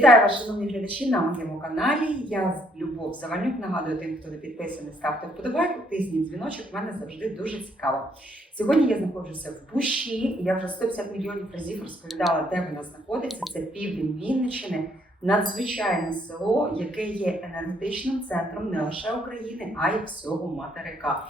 Вітаю вас, шановні глядачі, на моєму каналі. Я Любов Завальнюк. Нагадую тим, хто не підписаний, ставте вподобайку, тисніть дзвіночок. У мене завжди дуже цікаво. Сьогодні я знаходжуся в Бущі. і Я вже 150 мільйонів разів розповідала, де вона знаходиться. Це південь Вінниччини, надзвичайне село, яке є енергетичним центром не лише України, а й всього материка.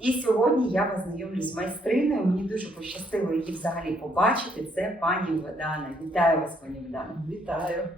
І сьогодні я вас знайомлю з майстриною. Мені дуже пощастило її взагалі побачити. Це пані Ведана. Вітаю вас, пані Ведана. Вітаю.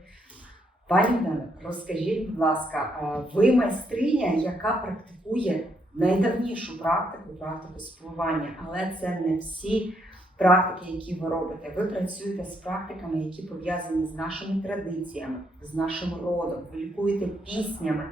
Пані Дана, розкажіть, будь ласка, ви майстриня, яка практикує найдавнішу практику, практику спілкування, але це не всі практики, які ви робите. Ви працюєте з практиками, які пов'язані з нашими традиціями, з нашим родом, ви лікуєте піснями.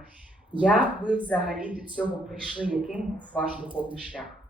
Як ви взагалі до цього прийшли? Яким був ваш духовний шлях?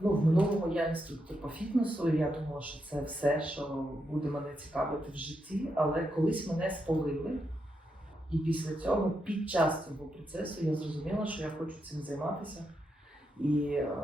Ну, в минулому я інструктор по фітнесу, і я думала, що це все, що буде мене цікавити в житті. Але колись мене сповили. І після цього, під час цього процесу, я зрозуміла, що я хочу цим займатися. І е,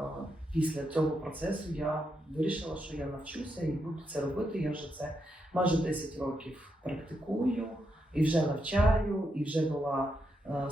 після цього процесу я вирішила, що я навчуся і буду це робити. Я вже це майже 10 років практикую і вже навчаю, і вже була е,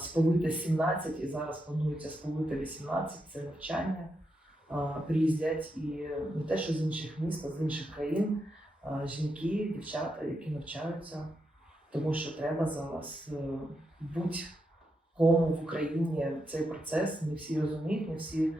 17, і зараз планується сповита 18. Це навчання. Е, Приїздять і не те, що з інших міст, а з інших країн е, жінки, дівчата, які навчаються, тому що треба зараз будь-кому в Україні цей процес. Не всі розуміють, не всі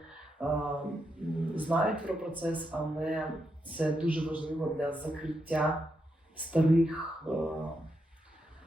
знають про процес, але це дуже важливо для закриття старих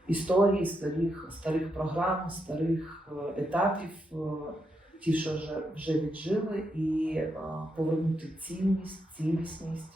історій, старих, старих програм, старих е, етапів. е, Ті, що вже, вже віджили, і е, повернути цінність, цілісність,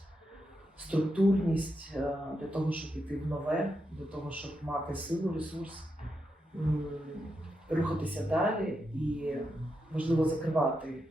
структурність для того, щоб йти в нове, для того, щоб мати силу, ресурс, рухатися далі і можливо закривати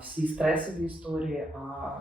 всі стресові історії. А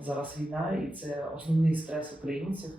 зараз війна, і це основний стрес українців.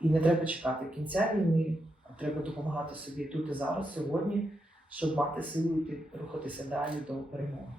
І не треба чекати кінця війни, а треба допомагати собі тут і зараз, сьогодні, щоб мати силу йти рухатися далі до перемоги.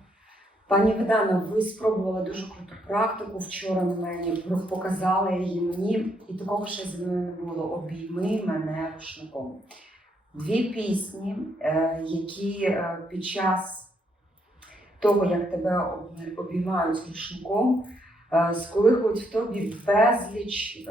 Пані Ведана, ви спробували дуже круту практику вчора на мені, показали її мені, і такого ще зі мною не було. Обійми мене рушником. Дві пісні, е, які е, під час того, як тебе обіймають рушником, е, сколихують в тобі безліч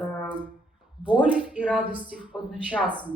болів і радостів одночасно.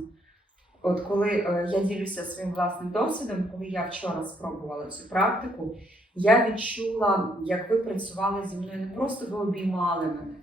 От коли е, я ділюся своїм власним досвідом, коли я вчора спробувала цю практику, я відчула, як ви працювали зі мною. Не просто ви обіймали мене,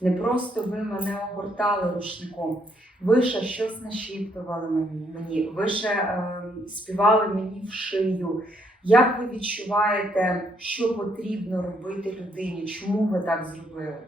не просто ви мене огортали рушником. Ви ще щось нашіптували мені- ви ще е, співали мені в шию. Як ви відчуваєте, що потрібно робити людині? Чому ви так зробили?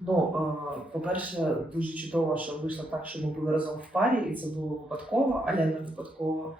Ну, е, по-перше, дуже чудово, що вийшло так, що ми були разом в парі, і це було випадково, але не випадково.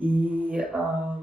І е,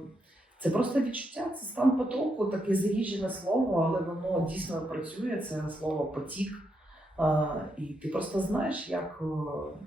це просто відчуття, це стан потоку, таке заїжджене слово, але воно дійсно працює. Це слово потік. Е, і ти просто знаєш, як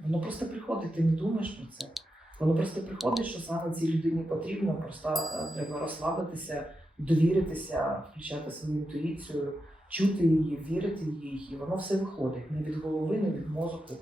воно просто приходить, ти не думаєш про це. Воно просто приходить, що саме цій людині потрібно, просто треба розслабитися, довіритися, включати свою інтуїцію чути її, вірити в їй, і воно все виходить не від голови, не від мозку,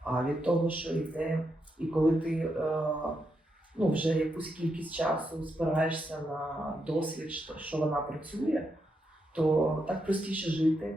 а від того, що йде. І коли ти е, ну, вже якусь кількість часу спираєшся на досвід, що, що вона працює, то так простіше жити.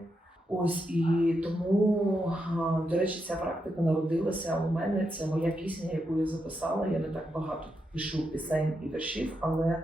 Ось і тому, е, до речі, ця практика народилася у мене. Це моя пісня, яку я записала. Я не так багато пишу пісень і віршів, але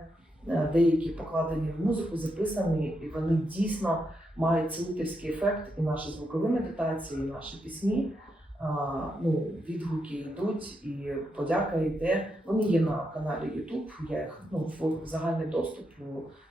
деякі покладені в музику, записані, і вони дійсно мають цілительський ефект, і наші звукові медитації, і наші пісні. А, ну, відгуки йдуть, і подяка йде. Вони є на каналі YouTube. Я їх ну, в загальний доступ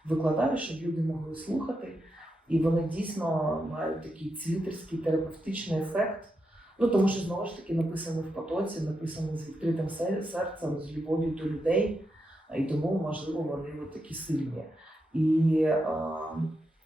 викладаю, щоб люди могли слухати. І вони дійсно мають такий цілительський терапевтичний ефект. Ну тому що знову ж таки написано в потоці, написано з відкритим серцем, з любов'ю до людей, і тому можливо вони от такі сильні. І а,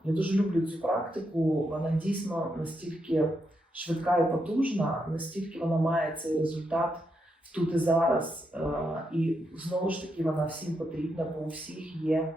я дуже люблю цю практику. Вона дійсно настільки швидка і потужна, настільки вона має цей результат тут і зараз. Е, І знову ж таки вона всім потрібна, бо у всіх є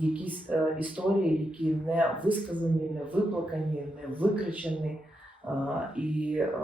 якісь е, історії, які не висказані, не виплакані, не викричені. а, і а,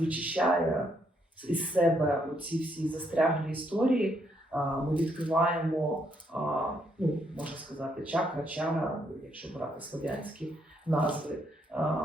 вичищає із себе ці всі застряглі історії. Ми відкриваємо, ну можна сказати, чакра, чара, якщо брати слов'янські назви.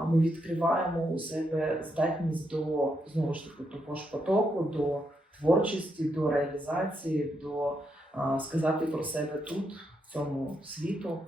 Ми відкриваємо у себе здатність до знову ж таки того ж потоку, до творчості, до реалізації, до сказати про себе тут, в цьому світу.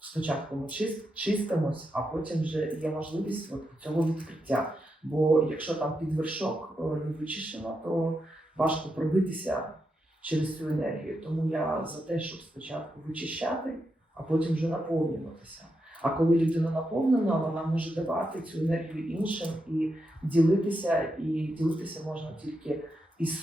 Спочатку ми чист, чистимось, а потім вже є можливість от цього відкриття. Бо якщо там під вершок е, не вичищено, то важко пробитися через цю енергію. Тому я за те, щоб спочатку вичищати, а потім вже наповнюватися. А коли людина наповнена, вона може давати цю енергію іншим і ділитися, і ділитися можна тільки із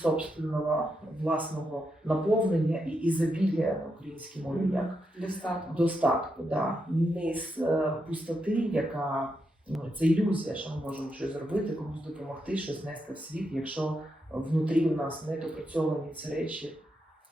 собственного власного наповнення і ізобілля на українській мові, як Достатньо. достатку, да. не з е, пустоти, яка ну, це ілюзія, що ми можемо щось зробити, комусь допомогти, щось нести в світ, якщо внутрі у нас не допрацьовані ці речі.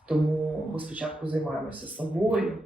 Тому ми спочатку займаємося собою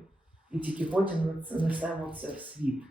і тільки потім несемо це в світ.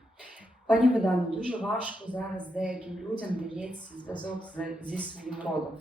Пані Богдано, дуже важко зараз деяким людям дається зв'язок зі своїм родом.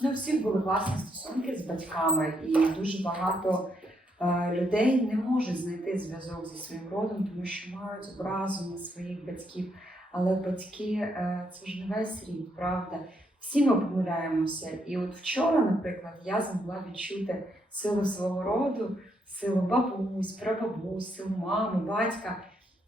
Не у всіх були власні стосунки з батьками, і дуже багато е, людей не можуть знайти зв'язок зі своїм родом, тому що мають образу на своїх батьків. Але батьки е, це ж не весь рід, правда? Всі ми помиляємося. І от вчора, наприклад, я змогла відчути силу свого роду, силу бабусь, прабабусь, силу мами, батька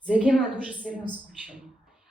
за якими я дуже сильно скучила.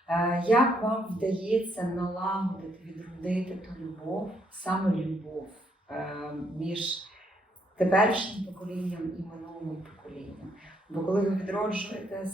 Е, Як вам вдається налагодити, відродити ту любов, саме любов е, між теперішнім поколінням і минулим поколінням? Бо коли ви відроджуєте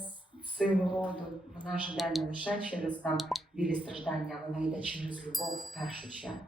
силу роду, вона живе не лише через там білі страждання, вона йде через любов в першу чергу.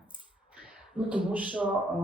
Ну тому що а,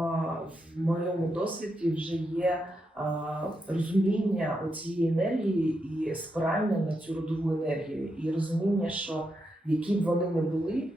в моєму досвіді вже є а, розуміння цієї енергії і спирання на цю родову енергію, і розуміння, що які б вони не були,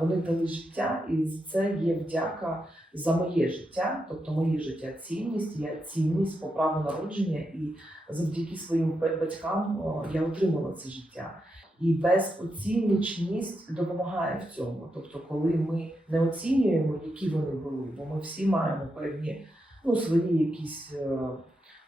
вони дали життя, і це є вдяка за моє життя, тобто моє життя цінність, я цінність по праву народження, і завдяки своїм батькам я отримала це життя. І безоцінничність допомагає в цьому. Тобто, коли ми не оцінюємо, які вони були, бо ми всі маємо певні ну, свої якісь е,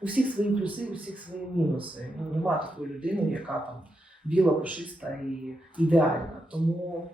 у всіх свої плюси, у всіх свої мінуси. Ну, нема такої людини, яка там біла, пушиста і ідеальна. Тому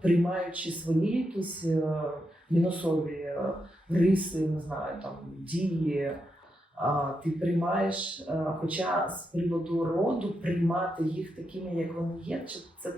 приймаючи свої якісь е, мінусові е, риси, не знаю, там дії. Ти приймаєш, е, хоча з приводу роду приймати їх такими, як вони є, це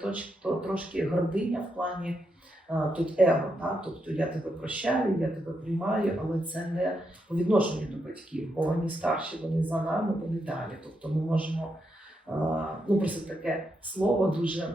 трошки гординя в плані е, тут его, да? тобто я тебе прощаю, я тебе приймаю, але це не по відношенню до батьків, бо вони старші, вони за нами, вони далі. Тобто ми можемо, е, ну просто таке слово дуже е,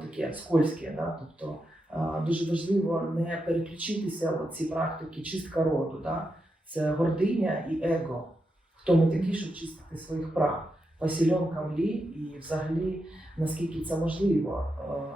таке скользке, да? тобто е, дуже важливо не переключитися в ці практики чистка роду. Да? це гординя і его. Хто ми такі, щоб чистити своїх прав? По сільонкам лі, і взагалі наскільки це можливо.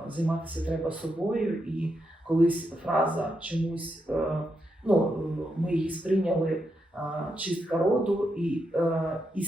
Е, Займатися треба собою, і колись фраза чомусь, е, ну е, ми її сприйняли е, чистка роду і, е, і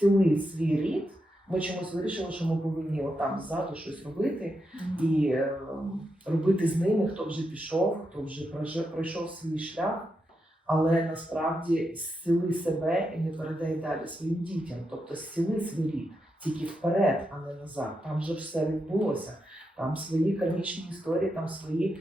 сили свій рід. Ми чомусь вирішили, що ми повинні отам ззаду щось робити і е, робити з ними, хто вже пішов, хто вже прожив- пройшов свій шлях але насправді зціли себе і не передай далі своїм дітям. Тобто зціли свій рід тільки вперед, а не назад. Там вже все відбулося. Там свої кармічні історії, там свої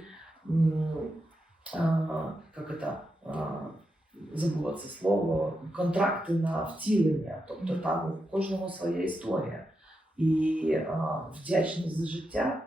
м, а, як это, а, забула це слово, контракти на втілення. Тобто там у кожного своя історія. І а, вдячність за життя.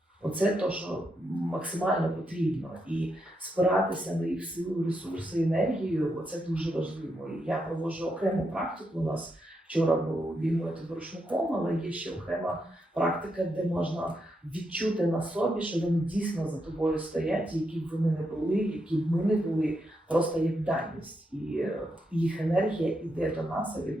Оце то, що максимально потрібно. І спиратися на їх силу, ресурси, енергію, це дуже важливо. І я проводжу окрему практику. У нас вчора був війною рушником, але є ще окрема практика, де можна відчути на собі, що вони дійсно за тобою стоять, які б вони не були, які б ми не були, просто як даність. І е, їх енергія йде до нас, а від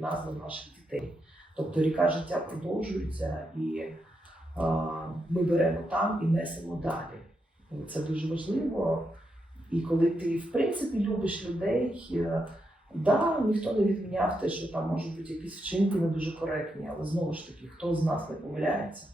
нас до наших дітей. Тобто ріка життя продовжується і. а, Ми беремо там і несемо далі. Це дуже важливо. І коли ти, в принципі, любиш людей, е, Да, ніхто не відміняв те, що там можуть бути якісь вчинки не дуже коректні, але знову ж таки, хто з нас не помиляється?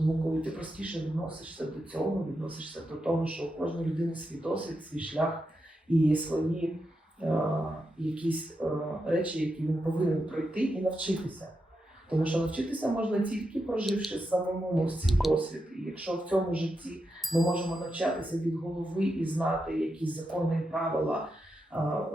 Тому коли ти простіше відносишся до цього, відносишся до того, що у кожної людини свій досвід, свій шлях і свої е, якісь е, речі, які він повинен пройти і навчитися. Тому що навчитися можна тільки проживши самому цей досвід. І якщо в цьому житті ми можемо навчатися від голови і знати якісь закони і правила е, е,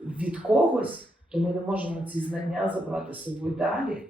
від когось, то ми не можемо ці знання забрати з собою далі,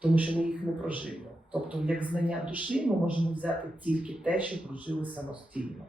тому що ми їх не прожили. Тобто, як знання душі, ми можемо взяти тільки те, що прожили самостійно.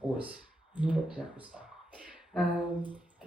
Ось. Ну от якось так. Е,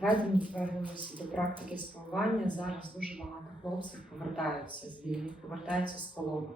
Давайте ми повернемося до практики спілкування. Зараз дуже багато хлопців повертаються з війни, повертаються з полону.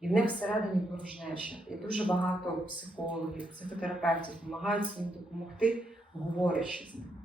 І в них всередині порожнеча. І дуже багато психологів, психотерапевтів намагаються їм допомогти, говорячи з ними.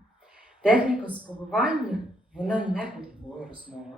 Техніка спілкування вона не такою розмовою.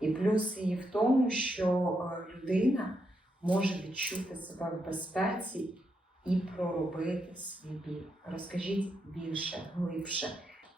І плюс її в тому, що е, людина може відчути себе в безпеці і проробити свій біль. Розкажіть більше, глибше,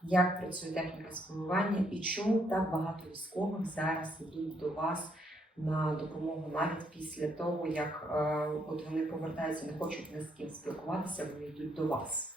як працює техніка спілкування і чому так багато військових зараз йдуть до вас на допомогу навіть після того, як е, от вони повертаються, не хочуть ні з ким спілкуватися, вони йдуть до вас.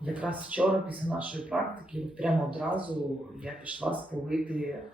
Якраз вчора, після нашої практики, прямо одразу я пішла сповити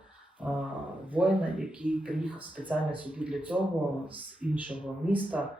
воїна, який приїхав спеціально сюди для цього з іншого міста.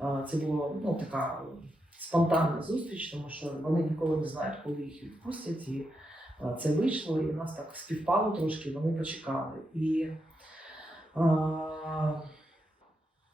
Е, Це була ну, така спонтанна зустріч, тому що вони ніколи не знають, коли їх відпустять. І е, це вийшло, і в нас так співпало трошки, вони почекали. І е,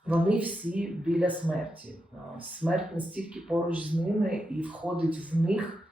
вони всі біля смерті. Е, Смерть настільки поруч з ними і входить в них,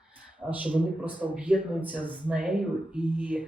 е, що вони просто об'єднуються з нею і е,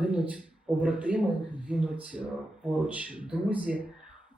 гинуть побратими, гинуть е, поруч друзі.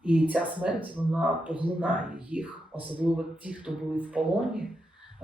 І ця смерть вона поглинає їх, особливо ті, хто були в полоні.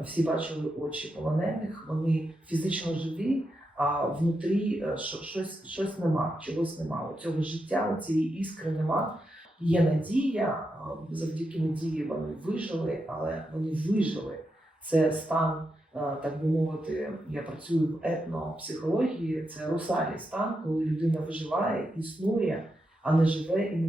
Всі бачили очі полонених, вони фізично живі, а внутрі е, щось, щось нема, чогось нема. Цього життя, цієї іскри нема. Є надія, е, завдяки надії вони вижили, але вони вижили. Це стан, так би мовити, я працюю в етнопсихології, це русалій стан, коли людина виживає, існує, а не живе і не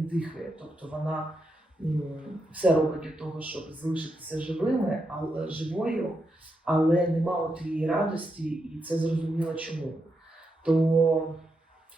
дихає. Тобто вона все робить для того, щоб залишитися живими, але живою, але нема тієї радості, і це зрозуміло чому. То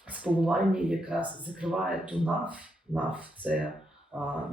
спілкування якраз закриває ту наф. Наф це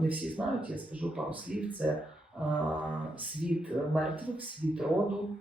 не всі знають, я скажу пару слів. Це світ мертвих, світ роду,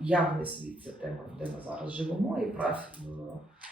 явний світ це те, де ми зараз живемо, і прав е,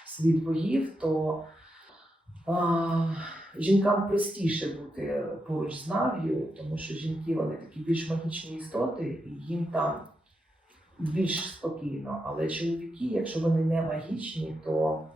світ богів, то жінкам простіше бути поруч з Нав'ю, тому що жінки вони такі більш магічні істоти, і їм там більш спокійно. Але чоловіки, якщо вони не магічні, то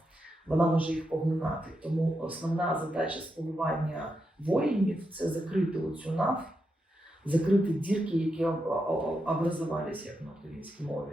вона може їх поглинати. Тому основна задача спілкування воїнів це закрити оцю нав, закрити дірки, які об- об- образувалися, як на українській мові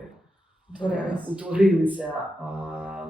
Утворились. утворилися а,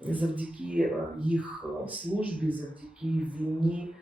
завдяки е, їх е, службі, завдяки війні.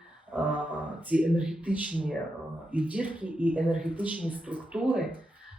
Ці енергетичні е, і дірки, і енергетичні структури,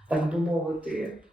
так би мовити,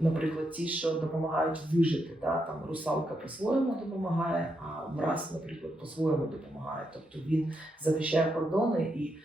наприклад, ті, що допомагають вижити. Да? Там русалка по-своєму допомагає, а мраз, наприклад, по-своєму допомагає. Тобто він захищає кордони і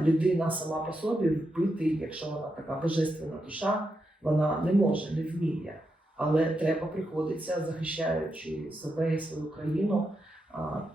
людина сама по собі вбити, якщо вона така божественна душа, вона не може, не вміє. Але треба приходиться, захищаючи себе і свою країну,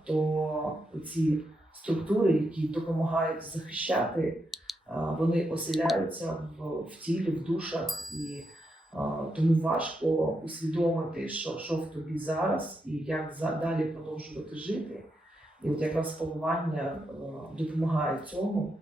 то ці структури, які допомагають захищати, вони оселяються в, тілі, в душах, і тому важко усвідомити, що, що в тобі зараз і як далі продовжувати жити. І от якраз спілкування е, допомагає цьому,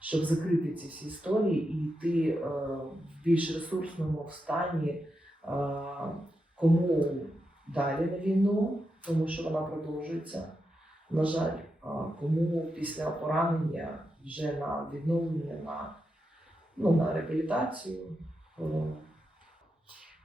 щоб закрити ці всі історії і йти е, в більш ресурсному стані, е, кому далі на війну, тому що вона продовжується. На жаль, кому після поранення вже на відновлення, на, ну, на реабілітацію.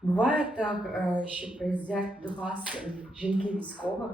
Буває так, е, що приїздять до вас е, жінки військових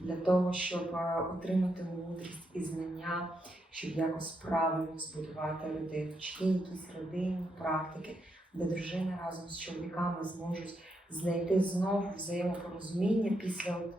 для того, щоб е, отримати мудрість і знання щоб якось правильно збудувати родину? Чи є якісь родинні практики, де дружини разом з чоловіками зможуть знайти знову взаємопорозуміння після от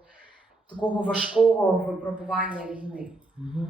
такого важкого випробування війни? Мгм.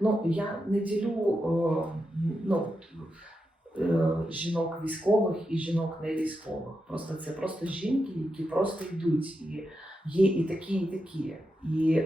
Ну, я не ділю е, ну, жінок військових і жінок не військових. Просто це просто жінки, які просто йдуть. І є і такі, і такі. І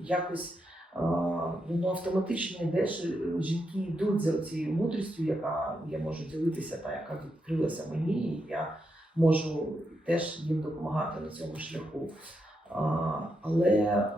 якось е, воно автоматично йде, що жінки йдуть за цією мудрістю, яка я можу ділитися, та яка відкрилася мені, і я можу теж їм допомагати на цьому шляху. Але е,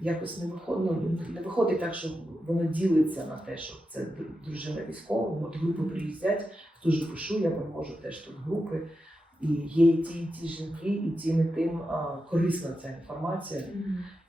якось не виходить, ну, не виходить так, що воно ділиться на те, що це дружина військова. От групи приїздять, хто ж пишу, я проводжу теж тут групи. І є і ті, і ті жінки, і тим, і тим а, корисна ця інформація.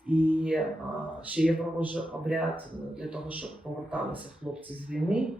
І а, ще я проводжу обряд е, для того, щоб поверталися хлопці з війни.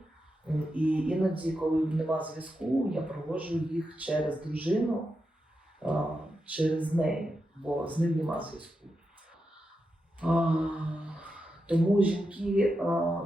І іноді, коли нема зв'язку, я проводжу їх через дружину, а, через неї, бо з ним нема зв'язку. Тому жінки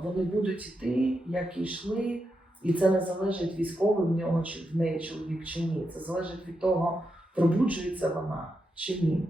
вони будуть йти, як і йшли, і це не залежить військовий в нього чи в неї чоловік чи ні. Це залежить від того, пробуджується вона чи ні.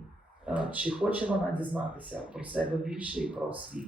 Чи хоче вона дізнатися про себе більше і про світ?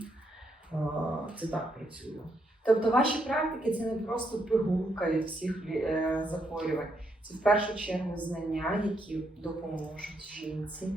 Це так працює. Тобто ваші практики це не просто пигулка від всіх е, захворювань. Це в першу чергу знання, які допоможуть жінці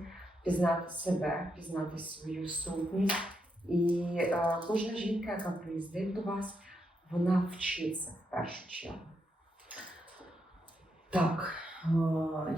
пізнати себе, пізнати свою сутність. І е, кожна жінка, яка приїздить до вас, вона вчиться в першу чергу. Так, е,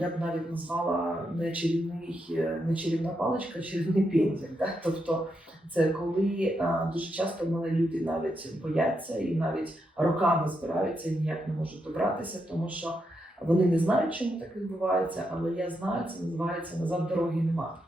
я б навіть назвала не чарівний, не чарівна паличка, а чарівний пензель. Да? Тобто це коли е, дуже часто в люди навіть бояться і навіть роками збираються і ніяк не можуть добратися, тому що вони не знають, чому так відбувається, але я знаю, це називається назад дороги нема.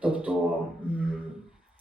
Тобто,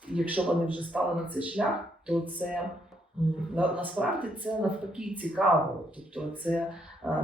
якщо вони вже стали на цей шлях, то це насправді це навпаки цікаво. Тобто, це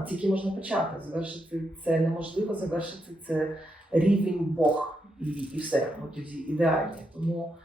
тільки можна почати. Завершити це неможливо, завершити це рівень Бог і, і все. Ну тоді ідеальні. Тому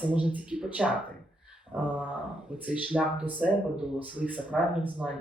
це можна тільки почати. А, оцей шлях до себе, до своїх сакральних знань.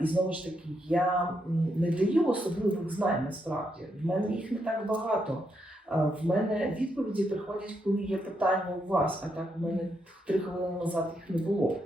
І знову ж таки, я не даю особливих знань насправді. В мене їх не так багато. В мене відповіді приходять, коли є питання у вас, а так у мене три хвилини назад їх не було.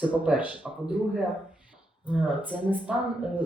Це по-перше. А по-друге, е, це не стан е,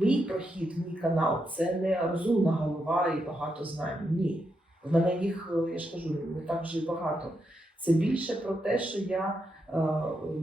мій прохід, мій канал, це не розумна голова і багато знань. Ні. В мене їх, е, я ж кажу, не так вже багато. Це більше про те, що я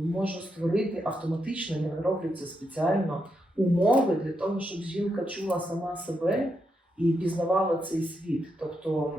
можу створити автоматично, я не роблю це спеціально, умови для того, щоб жінка чула сама себе і пізнавала цей світ. Тобто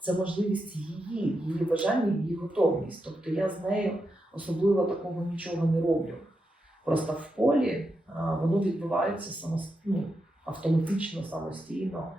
це можливість її, її бажання, її готовність. Тобто я з нею особливо такого нічого не роблю. Просто в полі воно відбувається самос- ну, автоматично, самостійно.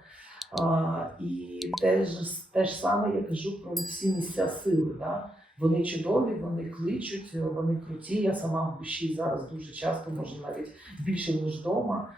А, і теж, те ж саме я кажу про всі місця сили. Да? Вони чудові, вони кличуть, вони круті. Я сама в душі зараз дуже часто, може навіть більше ніж вдома.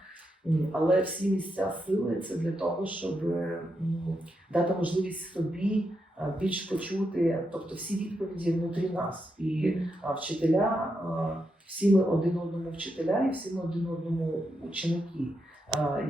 Але всі місця сили це для того, щоб дати можливість собі більш почути, тобто всі відповіді внутрі нас. І вчителя, всі ми один одному вчителя, і всі ми один одному ученики.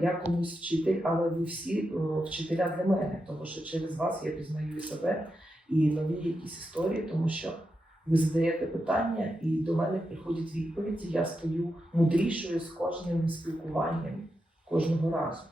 Я комусь вчитель, але ви всі вчителя для мене, тому що через вас я пізнаю себе і нові якісь історії, тому що ви задаєте питання, і до мене приходять відповіді. Я стаю мудрішою з кожним спілкуванням кожного разу.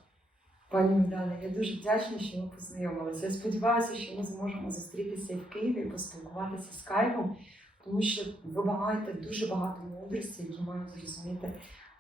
Пані Медана, я дуже вдячна, що ми познайомилися. Я сподіваюся, що ми зможемо зустрітися в Києві і поспілкуватися скайпом, тому що ви вимагаєте дуже багато мудрості, які мають зрозуміти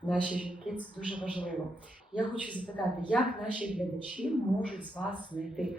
наші жінки. Це дуже важливо. Я хочу запитати, як наші глядачі можуть з вас знайти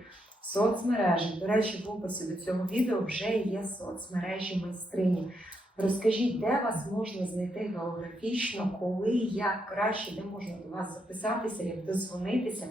соцмережах? До речі, в описі до цього відео вже є соцмережі майстрині. Розкажіть, де вас можна знайти географічно, коли, як краще, де можна до вас записатися, як дозвонитися,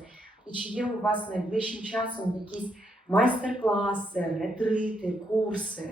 і чи є у вас найближчим часом якісь майстер-класи, ретрити, курси?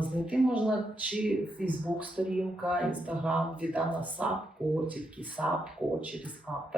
Знайти можна чи Фейсбук сторінка, Інстаграм Відана Сапко, тільки Сапко через АП.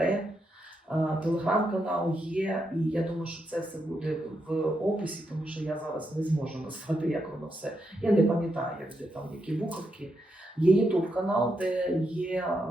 Е, Телеграм-канал є, і я думаю, що це все буде в описі, тому що я зараз не зможу назвати, як воно все. Я не пам'ятаю, як де там які буковки. Є Ютуб канал, де є е,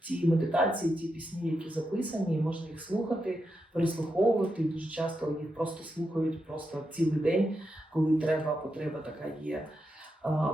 ті медитації, ті пісні, які записані, і можна їх слухати, переслуховувати. Дуже часто їх просто слухають просто цілий день, коли треба, потреба така є. Е,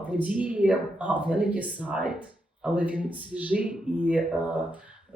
Події, а в мене є сайт, але він свіжий і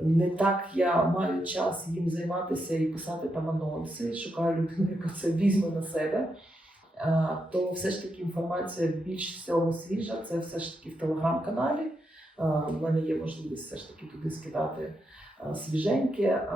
не так я маю час їм займатися і писати там анонси. Шукаю людину, яка це візьме на себе. То все ж таки інформація більш всього свіжа. Це все ж таки в телеграм-каналі. У мене є можливість все ж таки туди скидати свіженьке.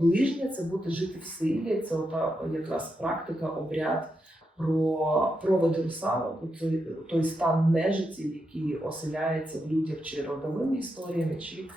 Ближнє це бути жити в силі. Це ота якраз практика, обряд про проводи русалок, той, той стан нежиті, який оселяється в людях чи родовими історіями, чи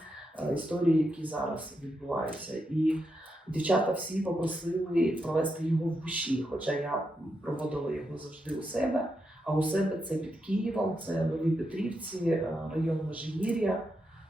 історії, які зараз відбуваються. І дівчата всі попросили провести його в буші, хоча я проводила його завжди у себе. А у себе це під Києвом, це Нові Петрівці, е, район Межигір'я.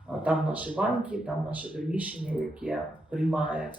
Е, Там наші банки, там наше приміщення, яке приймає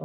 е,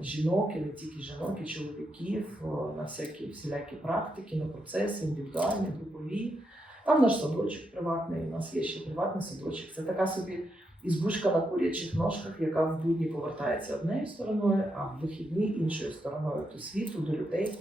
жінок, і не тільки жінок, і чоловіків е, на всякі всілякі практики, на процеси, індивідуальні, групові. Там наш садочок приватний, у нас є ще приватний садочок. Це така собі ізбушка на курячих ножках, яка в будні повертається однією стороною, а в вихідні іншою стороною до світу, до людей.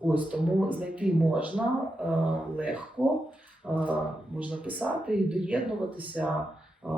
Ось тому знайти можна е, легко, е, можна писати і доєднуватися. Е,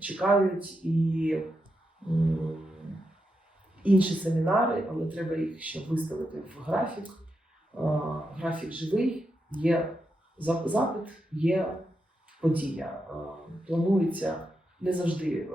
чекають і м, інші семінари, але треба їх ще виставити в графік. Е, графік живий, є запит, є подія. Е, планується не завжди е,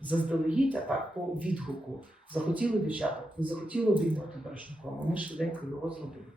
заздалегідь, а так по відгуку. Захотіли дівчата, захотіли обіймати барашником, а ми швиденько його зробили.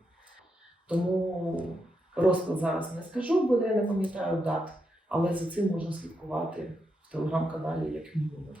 Тому розклад зараз не скажу, бо я не пам'ятаю дат, але за цим можна слідкувати в телеграм-каналі як мінімум.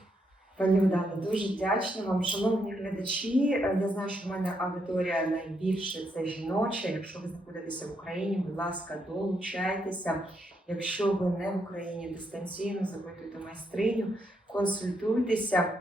Пані Богдана, дуже вдячна вам, шановні глядачі. Е, Я знаю, що в мене аудиторія найбільше це жіноча. Якщо ви знаходитеся в Україні, будь ласка, долучайтеся. Якщо ви не в Україні дистанційно, запитуйте майстриню, консультуйтеся.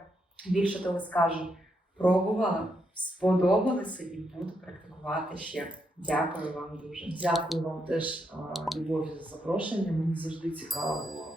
Більше того скажу, пробувала, сподобалося і буду практикувати ще. Дякую вам дуже. Дякую вам теж, Любові, за запрошення. Мені завжди цікаво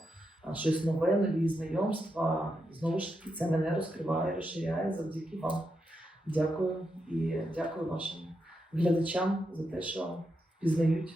щось нове, нові знайомства. Знову ж таки, це мене розкриває, розширяє завдяки вам. Дякую і дякую вашим глядачам за те, що пізнають